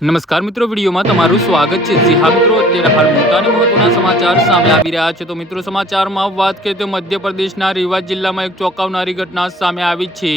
નમસ્કાર મિત્રો, વિડીયોમાં તમારું સ્વાગત છે. જી હા મિત્રો, અત્યારે હાલ મોટા મહત્વના સમાચાર સામે આવી રહ્યા છે. તો મિત્રો, સમાચારમાં વાત કરીએ તો મધ્યપ્રદેશના રીવા જિલ્લામાં એક ચોંકાવનારી ઘટના સામે આવી છે.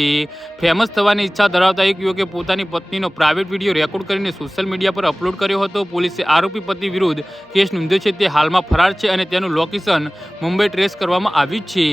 ફેમસ થવાની ઈચ્છા ધરાવતા એક યુવકે પોતાની પત્નીનો પ્રાઇવેટ વીડિયો રેકોર્ડ કરીને સોશિયલ મીડિયા પર અપલોડ કર્યો હતો. પોલીસે આરોપી પતિ વિરુદ્ધ કેસ નોંધ્યો છે. તે હાલમાં ફરાર છે અને તેનું લોકેશન મુંબઈ ટ્રેસ કરવામાં આવ્યું છે.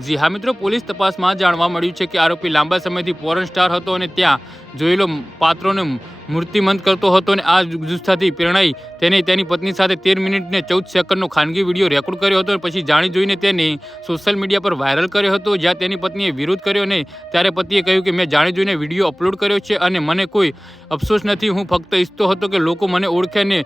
જી હા મિત્રો, પોલીસ તપાસમાં જાણવા મળ્યું છે કે આરોપી લાંબા સમયથી પોરન સ્ટાર હતો અને ત્યાં જોયેલો પાત્રોને મૂર્તિમંત કરતો હતો અને આ જુસ્સાથી પ્રેરણાઈ તેને તેની પત્ની સાથે તેર મિનિટ ને ચૌદ સેકન્ડનો ખાનગી વીડિયો રેકોર્ડ કર્યો હતો અને પછી જાણી જોઈને તેને સોશિયલ મીડિયા પર વાયરલ કર્યો હતો, જ્યાં તેની પત્નીએ વિરોધ કર્યો અને ત્યારે પતિએ કહ્યું કે મેં જાણી જોઈને વીડિયો અપલોડ કર્યો છે અને મને કોઈ અફસોસ નથી, હું ફક્ત ઈચ્છતો હતો કે લોકો મને ઓળખે અને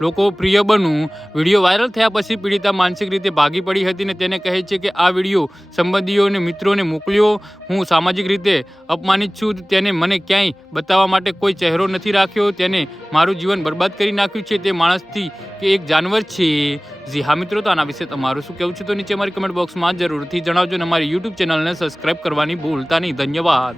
લોકો પ્રિય બનું. વીડિયો વાયરલ થયા પછી પીડિતા માનસિક રીતે ભાગી પડી હતી અને તેને કહે છે કે આ વીડિયો સંબંધીઓ અને મિત્રોને મોકલ્યો. હું સામાજિક રીતે અપમાનિત છું, તેને મને ક્યાંય બતાવવા માટે કોઈ ચહેરો નથી રાખ્યો તેને મારું જીવન બરબાદ કરી નાખ્યું છે તે માણસથી કે એક જાનવર છે. જી હા મિત્રો, તો આના વિશે તમારું શું કહેવું છે તો નીચે અમારી કમેન્ટ બોક્સમાં જરૂરથી જણાવજો અને અમારી યુટ્યુબ ચેનલને સબસ્ક્રાઈબ કરવાની ભૂલતા નહીં. ધન્યવાદ.